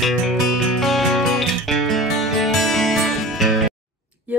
Yo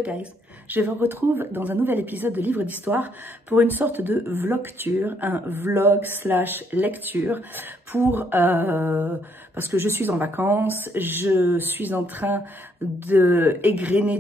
guys, je vous retrouve dans un nouvel épisode de Livre d'Histoire pour une sorte de vlogture, un vlog slash lecture pour euh, parce que je suis en vacances, je suis en train de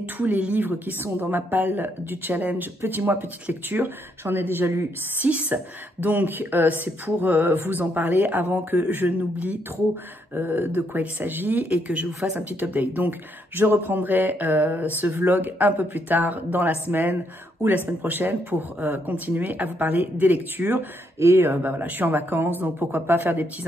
tous les livres qui sont dans ma palle du challenge Petit mois, petite lecture. J'en ai déjà lu 6, donc euh, c'est pour euh, vous en parler avant que je n'oublie trop euh, de quoi il s'agit et que je vous fasse un petit update. Donc je reprendrai ce vlog un peu plus tard dans la semaine ou la semaine prochaine pour continuer à vous parler des lectures. Et bah voilà, je suis en vacances, donc pourquoi pas faire des petits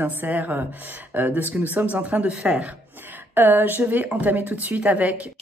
inserts de ce que nous sommes en train de faire. Euh, je vais entamer tout de suite avec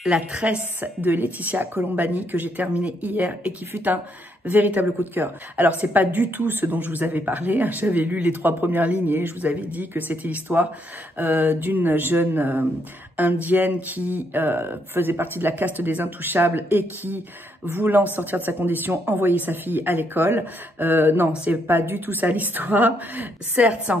La tresse de Laetitia Colombani que j'ai terminé hier et qui fut un véritable coup de cœur. Alors c'est pas du tout ce dont je vous avais parlé. J'avais lu les trois premières lignes et je vous avais dit que c'était l'histoire euh, d'une jeune euh, indienne qui euh, faisait partie de la caste des intouchables et qui voulant sortir de sa condition, envoyer sa fille à l'école. Euh, non, c'est pas du tout ça l'histoire. Certes, ça en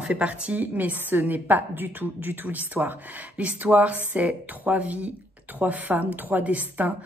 fait partie, mais ce n'est pas du tout, du tout l'histoire. L'histoire, c'est trois vies, trois femmes, trois destins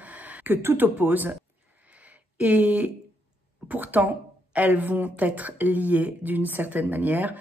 que tout oppose. Et pourtant, elles vont être liées d'une certaine manière.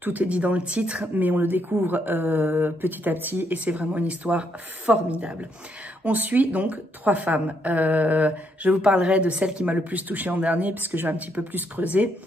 Tout est dit dans le titre, mais on le découvre euh, petit à petit et c'est vraiment une histoire formidable. On suit donc trois femmes. Euh, je vous parlerai de celle qui m'a le plus touchée en dernier puisque je vais un petit peu plus creuser.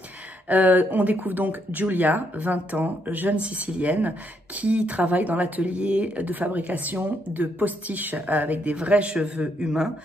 Euh, on découvre donc Julia, 20 ans, jeune sicilienne, qui travaille dans l'atelier de fabrication de postiches avec des vrais cheveux humains,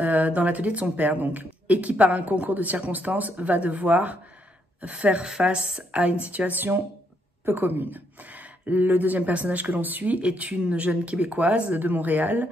euh, dans l'atelier de son père donc, et qui par un concours de circonstances va devoir faire face à une situation peu commune. Le deuxième personnage que l'on suit est une jeune québécoise de Montréal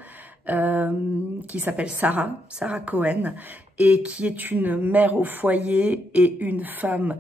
euh, qui s'appelle Sarah, Sarah Cohen, et qui est une mère au foyer et une femme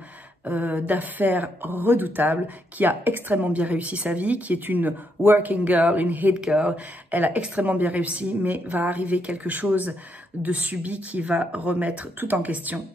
euh, d'affaires redoutable, qui a extrêmement bien réussi sa vie, qui est une working girl, une hit girl. Elle a extrêmement bien réussi, mais va arriver quelque chose de subi qui va remettre tout en question.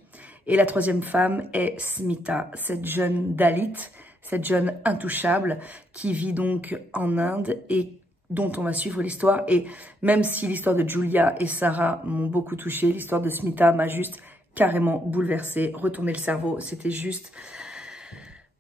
Et la troisième femme est Smita, cette jeune Dalit, cette jeune intouchable qui vit donc en Inde et dont on va suivre l'histoire. Et même si l'histoire de Julia et Sarah m'ont beaucoup touchée, l'histoire de Smita m'a juste carrément bouleversée, retourné le cerveau. C'était juste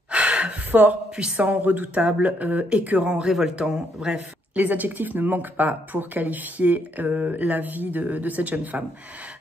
fort, puissant, redoutable, euh, écœurant, révoltant. Bref, les adjectifs ne manquent pas pour qualifier euh, la vie de, de, cette jeune femme.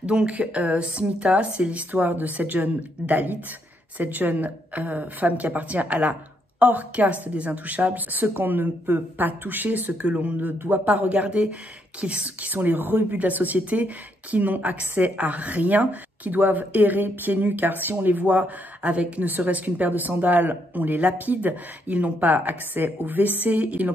Donc, euh, Smita, c'est l'histoire de cette jeune Dalit, cette jeune euh, femme qui appartient à la hors caste des intouchables, ce qu'on ne peut pas toucher, ce que l'on ne doit pas regarder, qui, sont les rebuts de la société, qui n'ont accès à rien, qui doivent errer pieds nus, car si on les voit avec ne serait-ce qu'une paire de sandales, on les lapide. Ils n'ont pas accès au WC, ils n'ont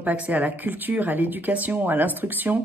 pas accès à la culture, à l'éducation, à l'instruction.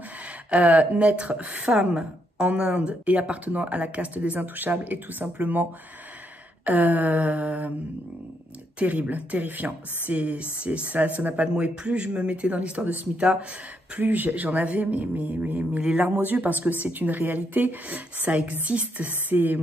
Euh, naître femme en Inde et appartenant à la caste des intouchables est tout simplement euh, terrible, terrifiant. C'est, ça, ça n'a pas de mots. Et plus je me mettais dans l'histoire de Smita, plus j'en avais mais, mais, mais, mais, les larmes aux yeux parce que c'est une réalité, ça existe, c'est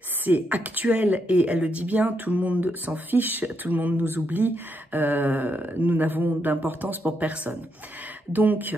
c'est actuel et elle le dit bien, tout le monde s'en fiche, tout le monde nous oublie, euh, nous n'avons d'importance pour personne. Donc,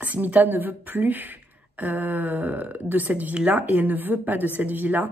Smita ne veut plus euh, de cette vie-là et elle ne veut pas de cette vie-là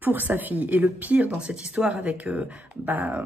pour sa fille. Et le pire dans cette histoire avec euh, bah,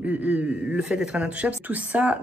le fait d'être un intouchable, tout ça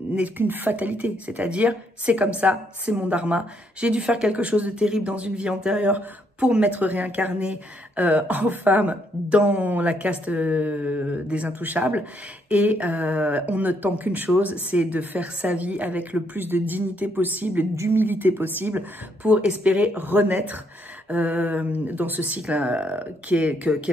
n'est qu'une fatalité. C'est-à-dire, c'est comme ça, c'est mon dharma. J'ai dû faire quelque chose de terrible dans une vie antérieure pour m'être réincarnée euh, en femme dans la caste euh, des intouchables. Et euh, on ne tend qu'une chose, c'est de faire sa vie avec le plus de dignité possible, d'humilité possible, pour espérer renaître euh, dans ce cycle euh, qui, est, que,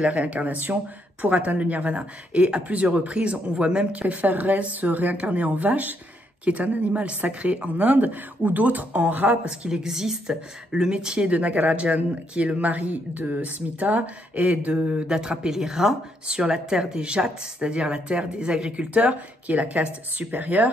la réincarnation pour atteindre le nirvana. Et à plusieurs reprises, on voit même qu'il préférerait se réincarner en vache, qui est un animal sacré en Inde, ou d'autres en rat, parce qu'il existe le métier de Nagarajan, qui est le mari de Smita, et d'attraper les rats sur la terre des jattes, c'est-à-dire la terre des agriculteurs, qui est la caste supérieure,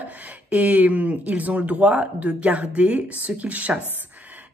et hum, ils ont le droit de garder ce qu'ils chassent.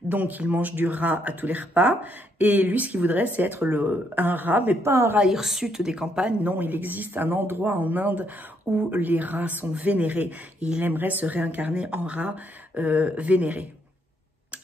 Donc il mange du rat à tous les repas. Et lui, ce qu'il voudrait, c'est être le, un rat, mais pas un rat hirsute des campagnes. Non, il existe un endroit en Inde où les rats sont vénérés. Et il aimerait se réincarner en rat euh, vénéré.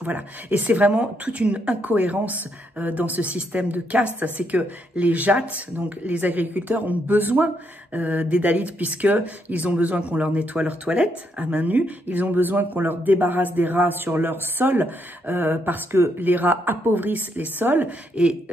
Voilà. Et c'est vraiment toute une incohérence euh, dans ce système de caste. C'est que les jattes, donc les agriculteurs, ont besoin euh, des Dalits puisque ils ont besoin qu'on leur nettoie leurs toilettes à main nue. Ils ont besoin qu'on leur débarrasse des rats sur leur sol euh, parce que les rats appauvrissent les sols et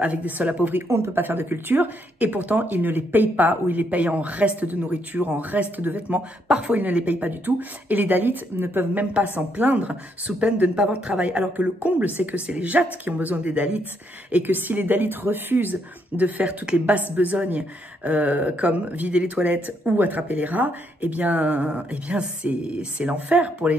avec des sols appauvris, on ne peut pas faire de culture. Et pourtant, ils ne les payent pas ou ils les payent en reste de nourriture, en reste de vêtements. Parfois, ils ne les payent pas du tout. Et les Dalits ne peuvent même pas s'en plaindre sous peine de ne avoir de travail. Alors que le comble, c'est que c'est les jattes qui ont besoin des Dalits et que si les Dalits refusent de faire toutes les basses besognes euh, comme vider les toilettes ou attraper les rats, eh bien, eh bien c'est l'enfer pour les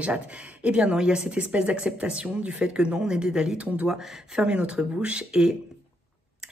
jattes. Eh bien non, il y a cette espèce d'acceptation du fait que non, on est des Dalits, on doit fermer notre bouche et,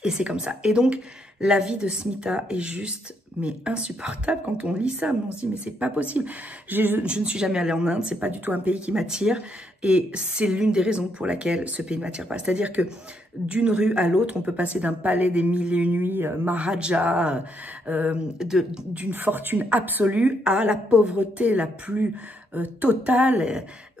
et c'est comme ça. Et donc, la vie de Smita est juste, mais insupportable quand on lit ça. On se dit, mais c'est pas possible. Je, ne suis jamais allée en Inde, c'est pas du tout un pays qui m'attire. Et c'est l'une des raisons pour laquelle ce pays ne m'attire pas. C'est-à-dire que d'une rue à l'autre, on peut passer d'un palais des mille et une nuits, euh, Maharaja, euh, d'une fortune absolue, à la pauvreté la plus euh, totale,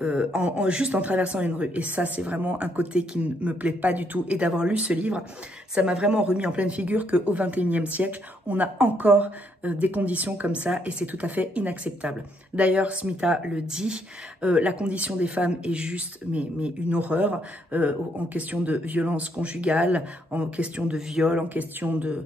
euh, en, juste en traversant une rue. Et ça, c'est vraiment un côté qui ne me plaît pas du tout. Et d'avoir lu ce livre, ça m'a vraiment remis en pleine figure qu'au XXIe siècle, on a encore euh, des conditions comme ça et c'est tout à fait inacceptable. D'ailleurs, Smita le dit, euh, la condition des femmes est juste, mais, mais une horreur, en question de violence conjugale, en question de viol, en question de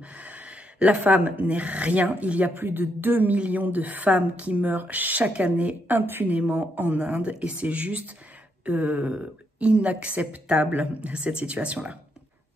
la femme n'est rien. Il y a plus de 2 millions de femmes qui meurent chaque année impunément en Inde et c'est juste euh, inacceptable cette situation-là.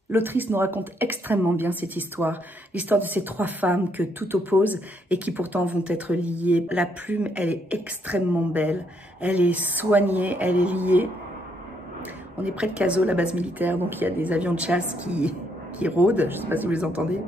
L'autrice nous raconte extrêmement bien cette histoire, l'histoire de ces trois femmes que tout oppose et qui pourtant vont être liées. La plume, elle est extrêmement belle, elle est soignée, elle est liée. On est près de Caso, la base militaire, donc il y a des avions de chasse qui, qui rôdent, je ne sais pas si vous les entendez.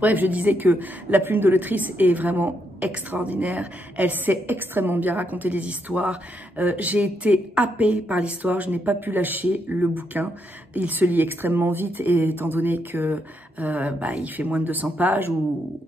Bref, je disais que la plume de l'autrice est vraiment extraordinaire. Elle sait extrêmement bien raconter les histoires. Euh, j'ai été happée par l'histoire. Je n'ai pas pu lâcher le bouquin. Il se lit extrêmement vite et étant donné que euh, bah, il fait moins de 200 pages ou,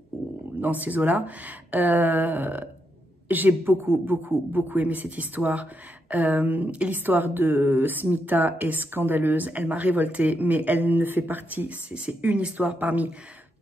dans ces eaux-là, euh, j'ai beaucoup, beaucoup, beaucoup aimé cette histoire. L'histoire de Smita est scandaleuse. Elle m'a révoltée, mais elle ne fait partie. C'est une histoire parmi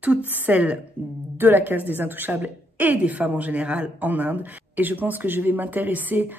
toutes celles de la case des intouchables et des femmes en général en Inde. Et je pense que je vais m'intéresser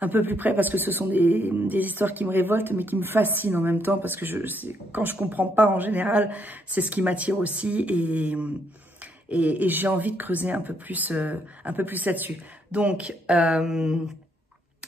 un peu plus près parce que ce sont des, histoires qui me révoltent mais qui me fascinent en même temps parce que je, quand je comprends pas en général, c'est ce qui m'attire aussi et, et, j'ai envie de creuser un peu plus, euh, un peu plus là-dessus. Donc, euh,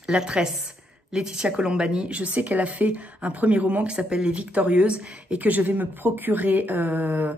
la tresse, Laetitia Colombani, je sais qu'elle a fait un premier roman qui s'appelle Les Victorieuses et que je vais me procurer... Euh,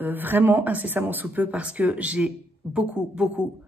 euh, vraiment incessamment sous peu parce que j'ai beaucoup, beaucoup,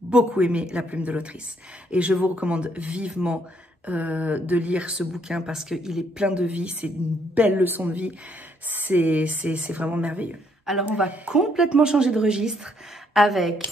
beaucoup aimé La plume de l'autrice. Et je vous recommande vivement euh, de lire ce bouquin parce qu'il est plein de vie, c'est une belle leçon de vie, c'est vraiment merveilleux. Alors on va complètement changer de registre avec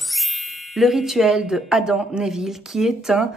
le rituel de Adam Neville, qui est un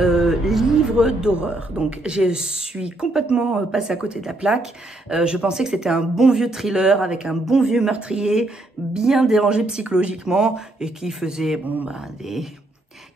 euh, livre d'horreur. Donc, je suis complètement euh, passée à côté de la plaque. Euh, je pensais que c'était un bon vieux thriller avec un bon vieux meurtrier, bien dérangé psychologiquement et qui faisait bon bah des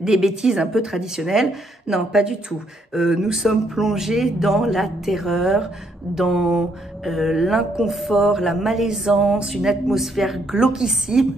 des bêtises un peu traditionnelles. Non, pas du tout. nous sommes plongés dans la terreur, dans l'inconfort, la malaisance, une atmosphère glauquissime,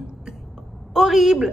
horrible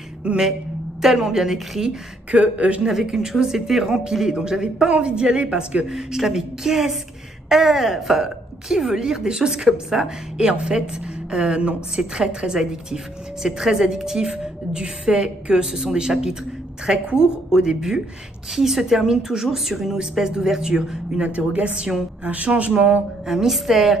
mais tellement bien écrit que euh, je n'avais qu'une chose, c'était rempiler. Donc j'avais pas envie d'y aller parce que je l'avais qu'est-ce euh, enfin qui veut lire des choses comme ça? Et en fait, euh, non, c'est très très addictif. C'est très addictif du fait que ce sont des chapitres très court au début, qui se termine toujours sur une espèce d'ouverture, une interrogation, un changement, un mystère,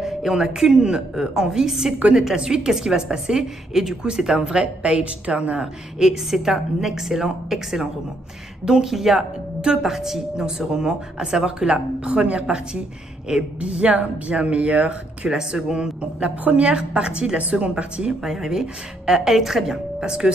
et on n'a qu'une euh, envie, c'est de connaître la suite, qu'est-ce qui va se passer, et du coup c'est un vrai page turner, et c'est un excellent, excellent roman. Donc il y a deux parties dans ce roman, à savoir que la première partie est bien, bien meilleure que la seconde. La première partie de la seconde partie, on va y arriver, euh, elle est très bien, parce que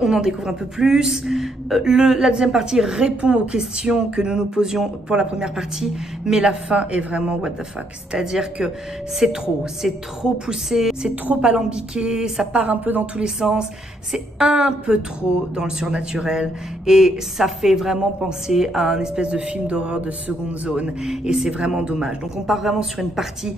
on en découvre un peu plus. Euh, la deuxième partie répond aux questions que nous nous posions pour la première partie, mais la fin est vraiment what the fuck. C'est-à-dire que c'est trop, c'est trop poussé, c'est trop alambiqué, ça part un peu dans tous les sens, c'est un peu trop dans le surnaturel et ça fait vraiment penser à un espèce de film d'horreur de seconde zone et c'est vraiment dommage. Donc on part vraiment sur une partie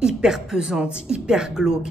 hyper pesante, hyper glauque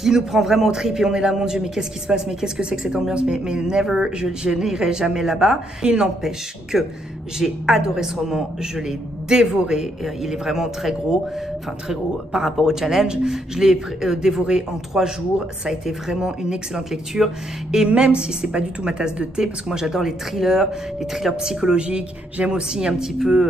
qui nous prend vraiment au trip et on est là, mon Dieu, mais qu'est-ce qui se passe, mais qu'est-ce que c'est que cette ambiance, mais, never, je, je n'irai jamais là-bas. Il n'empêche que j'ai adoré ce roman, je l'ai dévoré, euh, il est vraiment très gros, enfin très gros par rapport au challenge. Je l'ai euh, dévoré en trois jours, ça a été vraiment une excellente lecture. Et même si c'est pas du tout ma tasse de thé, parce que moi j'adore les thrillers, les thrillers psychologiques, j'aime aussi un petit peu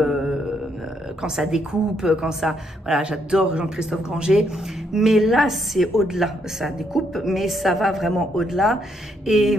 euh, quand ça découpe, quand ça, voilà, j'adore Jean-Christophe Granger. Mais là c'est au-delà, ça découpe, mais ça va vraiment au-delà. Et,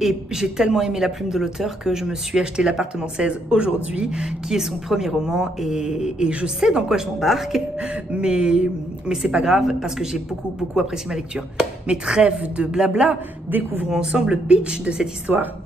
et j'ai tellement aimé la plume de l'auteur que je me suis acheté l'appartement 16 aujourd'hui, qui est son premier roman, et, je sais dans quoi je m'embarque, mais, mais c'est pas grave, parce que j'ai beaucoup, beaucoup apprécié ma lecture. Mais trêve de blabla, découvrons ensemble le pitch de cette histoire.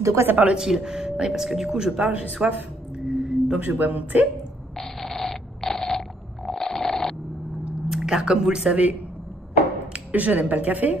De quoi ça parle-t-il? Oui, parce que du coup, je parle, j'ai soif, donc je bois mon thé. Car comme vous le savez, je n'aime pas le café.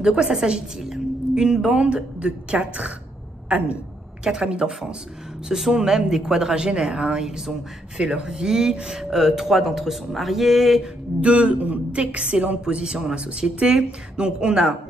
De quoi ça s'agit-il? Une bande de quatre amis quatre amis d'enfance. Ce sont même des quadragénaires. Hein. Ils ont fait leur vie. Euh, trois d'entre eux sont mariés. Deux ont d'excellentes positions dans la société. Donc on a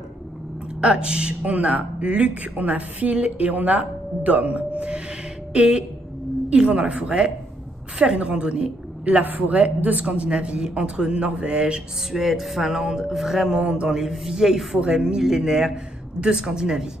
Hutch, on a Luc, on a Phil et on a Dom. Et ils vont dans la forêt faire une randonnée. La forêt de Scandinavie, entre Norvège, Suède, Finlande, vraiment dans les vieilles forêts millénaires de Scandinavie.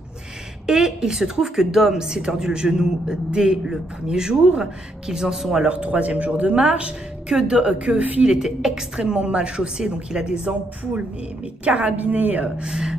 Et il se trouve que Dom s'est tordu le genou dès le premier jour, qu'ils en sont à leur troisième jour de marche, que, euh, Phil était extrêmement mal chaussé, donc il a des ampoules mais, carabinées euh,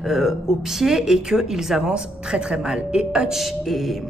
euh, aux pieds et qu'ils avancent très très mal. Et Hutch et,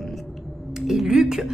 et Luc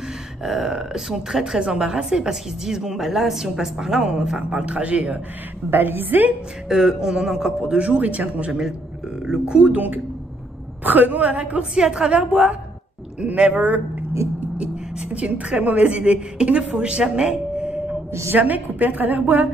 euh, sont très très embarrassés parce qu'ils se disent bon bah là si on passe par là, enfin par le trajet balisé, on en a encore pour deux jours, ils tiendront jamais le, le coup, donc Prenons un raccourci à travers bois. Never. C'est une très mauvaise idée. Il ne faut jamais, jamais couper à travers bois.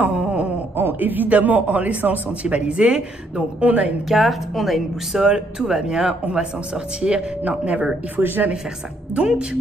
En, évidemment, en laissant le sentier balisé. Donc, on a une carte, on a une boussole, tout va bien, on va s'en sortir. Non, never. Il faut jamais faire ça. Donc,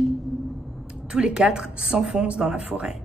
tous les quatre s'enfoncent dans la forêt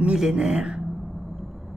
millénaire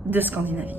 de Scandinavie.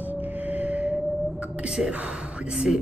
C'est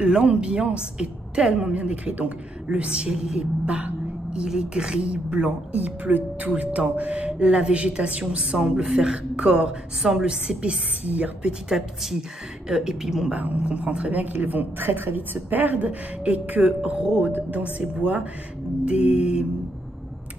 l'ambiance est tellement bien décrite. Donc, le ciel, il est bas, il est gris, blanc, il pleut tout le temps. La végétation semble faire corps, semble s'épaissir petit à petit. Euh, et puis, bon, bah, on comprend très bien qu'ils vont très, très vite se perdre et que rôdent dans ces bois des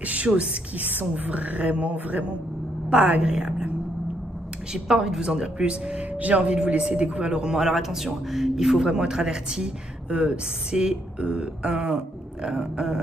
choses qui sont vraiment, vraiment pas agréables. J'ai pas envie de vous en dire plus, j'ai envie de vous laisser découvrir le roman. Alors attention, il faut vraiment être averti, euh, c'est euh, un,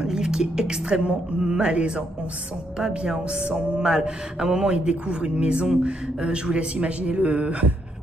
livre qui est extrêmement malaisant. On se sent pas bien, on se sent mal. À un moment, il découvre une maison, euh, je vous laisse imaginer le,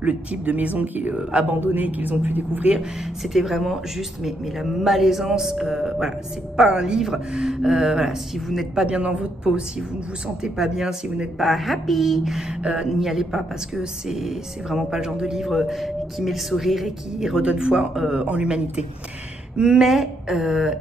le type de maison qui, euh, abandonnée qu'ils ont pu découvrir. C'était vraiment juste, mais, la malaisance, euh, voilà, c'est pas un livre. Euh, voilà, si vous n'êtes pas bien dans votre peau, si vous ne vous sentez pas bien, si vous n'êtes pas happy, euh, n'y allez pas parce que c'est vraiment pas le genre de livre qui met le sourire et qui redonne foi en l'humanité mais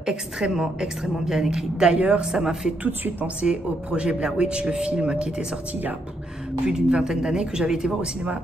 extrêmement, extrêmement bien écrit. D'ailleurs, ça m'a fait tout de suite penser au projet Blair Witch, le film qui était sorti il y a plus d'une vingtaine d'années, que j'avais été voir au cinéma.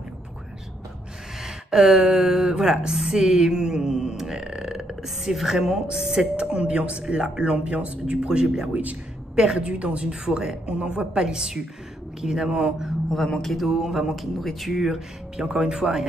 Euh, voilà, c'est euh, c'est vraiment cette ambiance-là, l'ambiance du projet Blair Witch, perdu dans une forêt. On n'en voit pas l'issue. Évidemment, on va manquer d'eau, on va manquer de nourriture. Puis encore une fois, il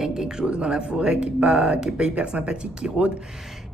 y a, quelque chose dans la forêt qui est pas, qui pas hyper sympathique, qui rôde.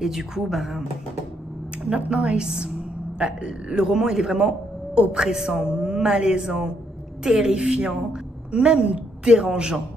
Et du coup, ben, not nice. Ah, le roman, il est vraiment oppressant, malaisant, terrifiant, même dérangeant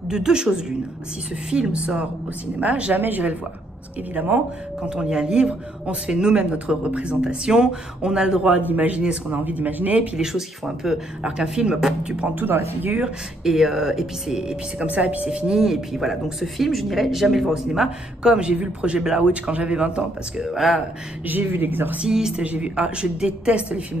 de deux choses l'une. Si ce film sort au cinéma, jamais j'irai le voir. Évidemment, quand on lit un livre, on se fait nous-mêmes notre représentation, on a le droit d'imaginer ce qu'on a envie d'imaginer, puis les choses qui font un peu... Alors qu'un film, tu prends tout dans la figure, et, euh, et puis c'est comme ça, et puis c'est fini, et puis voilà. Donc ce film, je n'irai jamais le voir au cinéma, comme j'ai vu le projet Blair Witch quand j'avais 20 ans, parce que voilà, j'ai vu L'Exorciste, j'ai vu... Ah, je déteste les films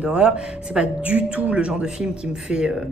d'horreur, c'est pas du tout le genre de film qui me fait, euh,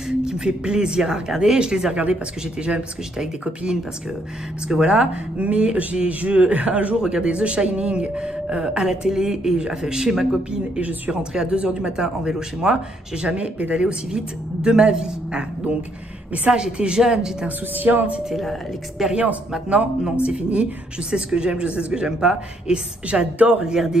qui me fait plaisir à regarder. Je les ai regardés parce que j'étais jeune, parce que j'étais avec des copines, parce que, parce que voilà, mais j'ai... Je, un jour regardé The Shining euh, à la télé et chez ma copine et je suis rentrée à 2h du matin en vélo chez moi. J'ai jamais pédalé aussi vite de ma vie. donc, mais ça, j'étais jeune, j'étais insouciante, c'était l'expérience. Maintenant, non, c'est fini. Je sais ce que j'aime, je sais ce que j'aime pas. Et j'adore lire des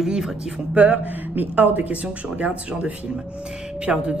livres qui font peur, mais hors de question que je regarde ce genre de film. Et puis alors, de,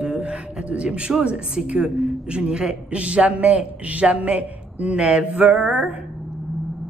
la deuxième chose, c'est que je n'irai jamais, jamais, never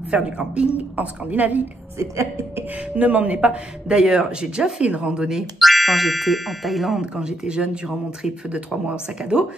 faire du camping en Scandinavie. ne m'emmenez pas. D'ailleurs, j'ai déjà fait une randonnée quand j'étais en Thaïlande, quand j'étais jeune, durant mon trip de trois mois en sac à dos.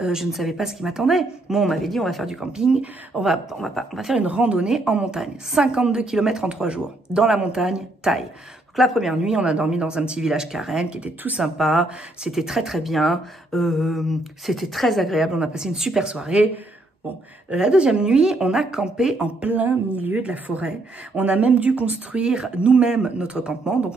Euh, je ne savais pas ce qui m'attendait. Moi, on m'avait dit, on va faire du camping, on va, on va, pas, on va faire une randonnée en montagne. 52 km en trois jours, dans la montagne, Thaï. Donc la première nuit, on a dormi dans un petit village Karen qui était tout sympa, c'était très très bien, euh, c'était très agréable, on a passé une super soirée. Bon, la deuxième nuit, on a campé en plein milieu de la forêt. On a même dû construire nous-mêmes notre campement. Donc,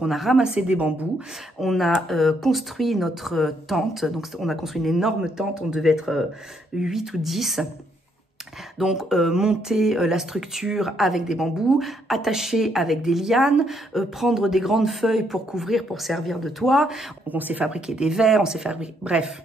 on a ramassé des bambous. On a euh, construit notre tente. Donc, on a construit une énorme tente. On devait être euh, 8 ou 10. Donc, euh, monter euh, la structure avec des bambous, attacher avec des lianes, prendre des grandes feuilles pour couvrir, pour servir de toit. On s'est fabriqué des verres, on s'est fabriqué... Bref,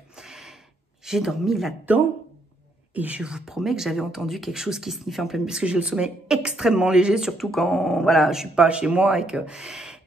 j'ai dormi là-dedans et je vous promets que j'avais entendu quelque chose qui sniffait en pleine parce que j'ai le sommeil extrêmement léger, surtout quand voilà, je suis pas chez moi et que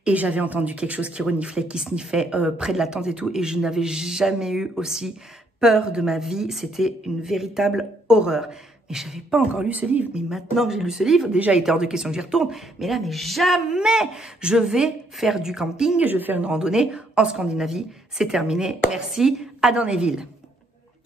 et j'avais entendu quelque chose qui reniflait, qui sniffait euh, près de la tente et tout, et je n'avais jamais eu aussi peur de ma vie. C'était une véritable horreur. Mais je n'avais pas encore lu ce livre. Mais maintenant que j'ai lu ce livre, déjà il était hors de question que j'y retourne. Mais là, mais jamais je vais faire du camping, je vais faire une randonnée en Scandinavie. C'est terminé. Merci. À.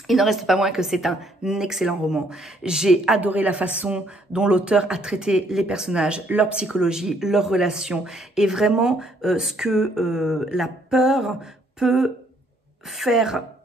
Il n'en reste pas moins que c'est un excellent roman. J'ai adoré la façon dont l'auteur a traité les personnages, leur psychologie, leurs relations et vraiment euh, ce que euh, la peur peut faire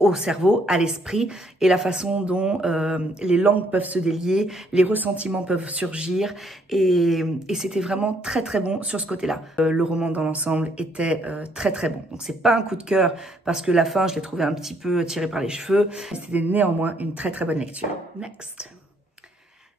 au cerveau, à l'esprit, et la façon dont euh, les langues peuvent se délier, les ressentiments peuvent surgir, et, et c'était vraiment très très bon sur ce côté-là. Euh, le roman dans l'ensemble était euh, très très bon. Donc c'est pas un coup de cœur, parce que la fin, je l'ai trouvé un petit peu tirée par les cheveux, c'était néanmoins une très très bonne lecture. Next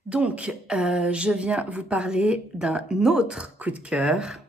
donc, je viens vous parler d'un autre coup de cœur,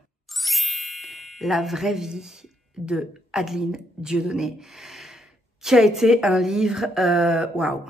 La vraie vie de Adeline Dieudonné qui a été un livre, euh, waouh,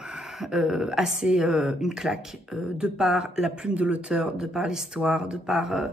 euh, assez euh, une claque, de par la plume de l'auteur, de par l'histoire, de par...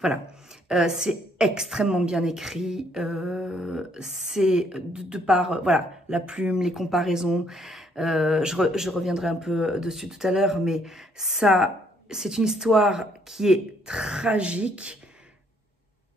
voilà. c'est extrêmement bien écrit, c'est de, par voilà la plume, les comparaisons. Je, je, reviendrai un peu dessus tout à l'heure, mais ça, c'est une histoire qui est tragique,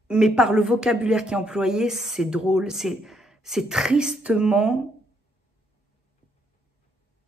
mais par le vocabulaire qui est employé, c'est drôle, c'est tristement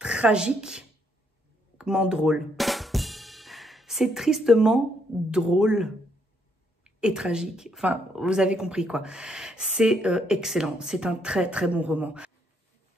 tragiquement drôle. C'est tristement drôle et tragique. Enfin, vous avez compris quoi. C'est euh, excellent. C'est un très très bon roman.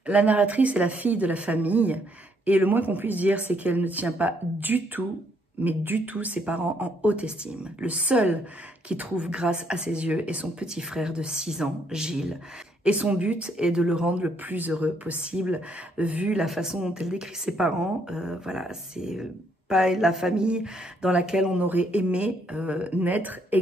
La narratrice est la fille de la famille et le moins qu'on puisse dire, c'est qu'elle ne tient pas du tout, mais du tout ses parents en haute estime. Le seul qui trouve grâce à ses yeux est son petit frère de 6 ans, Gilles. Et son but est de le rendre le plus heureux possible, vu la façon dont elle décrit ses parents. Euh, voilà, c'est euh, pas la famille dans laquelle on aurait aimé euh, naître et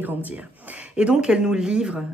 grandir. Et donc, elle nous livre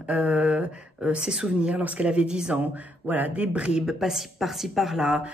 ses souvenirs lorsqu'elle avait 10 ans, voilà, des bribes par-ci par-là,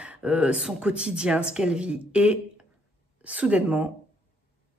son quotidien, ce qu'elle vit. Et soudainement,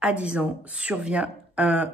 à 10 ans, survient un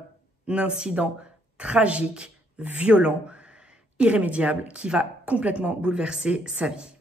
incident tragique, violent, irrémédiable qui va complètement bouleverser sa vie.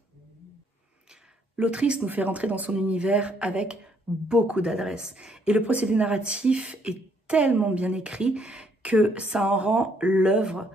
L'autrice nous fait rentrer dans son univers avec beaucoup d'adresse. Et le procédé narratif est tellement bien écrit que ça en rend l'œuvre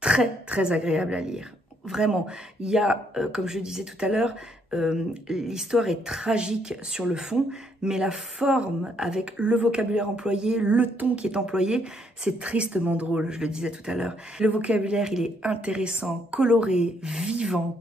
très très agréable à lire. Vraiment. Il y a, euh, comme je le disais tout à l'heure, euh, l'histoire est tragique sur le fond, mais la forme, avec le vocabulaire employé, le ton qui est employé, c'est tristement drôle, je le disais tout à l'heure. Le vocabulaire, il est intéressant, coloré, vivant.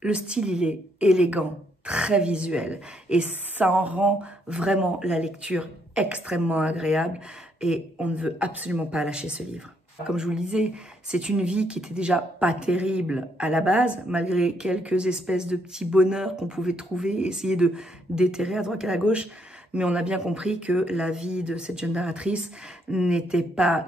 Le style, il est élégant, très visuel. Et ça en rend vraiment la lecture extrêmement agréable. Et on ne veut absolument pas lâcher ce livre. Comme je vous le disais, c'est une vie qui était déjà pas terrible à la base, malgré quelques espèces de petits bonheurs qu'on pouvait trouver, essayer de déterrer à droite et à gauche. Mais on a bien compris que la vie de cette jeune narratrice n'était pas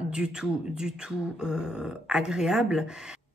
du tout, du tout euh, agréable.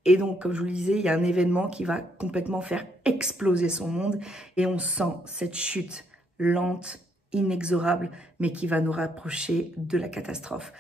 Et donc, comme je vous le disais, il y a un événement qui va complètement faire exploser son monde. Et on sent cette chute lente, inexorable, mais qui va nous rapprocher de la catastrophe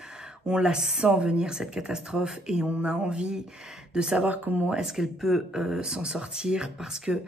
on la sent venir cette catastrophe et on a envie de savoir comment est-ce qu'elle peut euh, s'en sortir parce que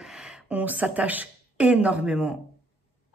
on s'attache énormément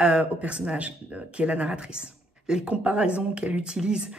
euh, au personnage euh, qui est la narratrice. Les comparaisons qu'elle utilise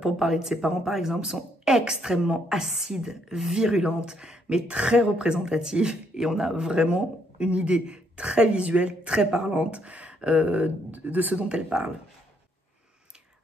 pour parler de ses parents, par exemple, sont extrêmement acides, virulentes, mais très représentatives. Et on a vraiment une idée très visuelle, très parlante de ce dont elle parle.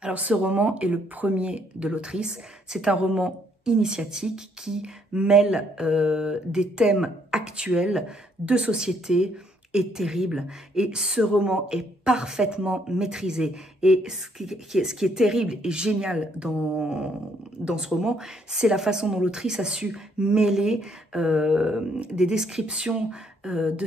Alors ce roman est le premier de l'autrice. C'est un roman initiatique qui mêle euh, des thèmes actuels de société et terribles. Et ce roman est parfaitement maîtrisé. Et ce qui, est, terrible et génial dans, dans ce roman, c'est la façon dont l'autrice a su mêler euh, des descriptions euh, de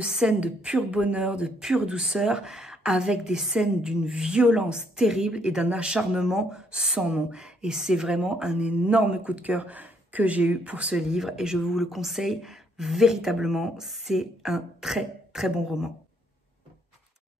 scènes de pur bonheur, de pure douceur, avec des scènes d'une violence terrible et d'un acharnement sans nom. Et c'est vraiment un énorme coup de cœur que j'ai eu pour ce livre et je vous le conseille véritablement. C'est un très très bon roman.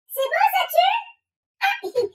C'est bon, ça Ah, hello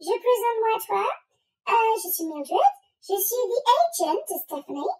Je présente-moi à toi. Euh, je suis Mildred. Je suis the agent de Stephanie,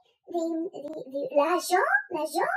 l'agent, l'agent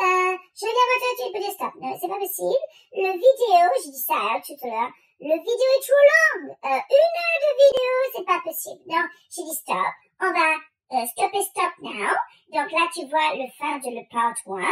euh, je dire votre tu peux stop. Non, c'est pas possible. Le vidéo, j'ai dit ça tout à l'heure. Le vidéo est trop long. Euh, une heure de vidéo, c'est pas possible. Donc, j'ai dit stop. On va euh, stopper stop now. Donc là, tu vois le fin de le part 1.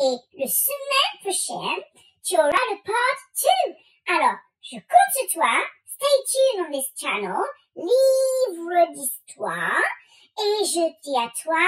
Et le semaine prochaine, tu auras le part 2. Alors, je compte sur toi. Stay tuned on this channel. Livre d'histoire. Et je dis à toi,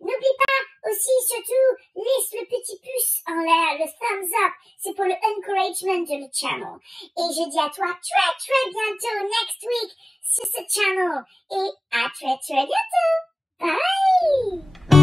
n'oublie pas aussi, surtout, laisse le petit pouce en l'air, le thumbs up. C'est pour le encouragement de le channel. Et je dis à toi très très bientôt, next week, sur ce channel. Et à très très bientôt. Bye!